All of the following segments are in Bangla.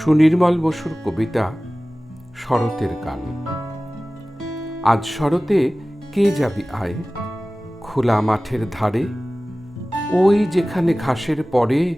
সুনির্মল বসুর কবিতা শরতের গান আজ শরতে কে যাবি আয়? খোলা মাঠের ধারে, ওই যেখানে ঘাসের পরে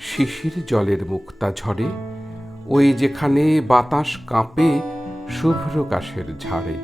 শিশির জলের মুক্তা ঝরে, ওই যেখানে বাতাস কাঁপে শুভ্র কাশের ঝাড়ে।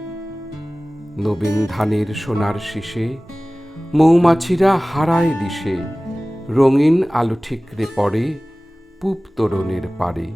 নবীন ধানের সোনার শীষে মৌমাছিরা হারায় দিশে, রঙিন আলো ঠিকরে পড়ে পূব তোরণের পারে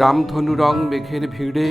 রামধনু রং মেঘের ভিড়ে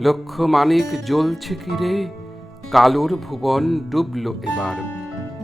লক্ষ মানিক জ্বলছে কিরে কালোর ভুবন ডুবল এবার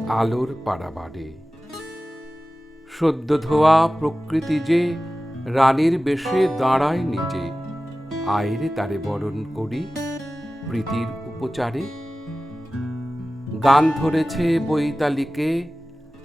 আলোর পাড়াবাড়ে সদ্য ধোয়া প্রকৃতি যে রানীর বেশে দাঁড়ায় নিজে, আয়রে তারে বরণ করি প্রীতির উপচারে। গান ধরেছে বৈতালিকে,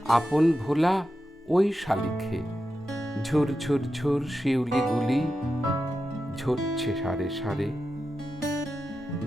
আপন ভোলা ওই শালিখে। ঝুর ঝুর ঝুর শিউলিগুলি ঝরছে সারে সারে।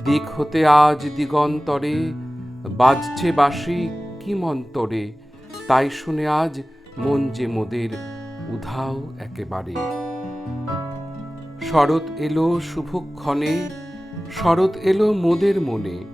দিক হতে আজ দিগন্তরে, বাজছে বাসি কি মন্তরে তাই শুনে আজ মন যে মোদের উধাও একেবারে। শরৎ এলো শুভক্ষণে, শরৎ এলো মোদের মনে,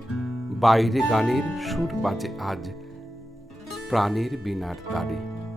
বাইরে গানের সুর বাজে আজ প্রাণের বিনার তারে।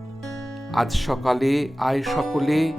আজ সকালে, আয় সকলে,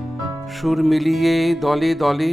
সুর মিলিয়ে দলে দলে,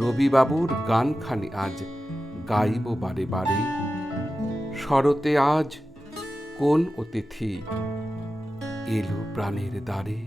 রবিবাবুর গানখানি আজ গাইব বারে বারে। শরতে আজ কোন অতিথি এলো প্রাণের দ্বারে?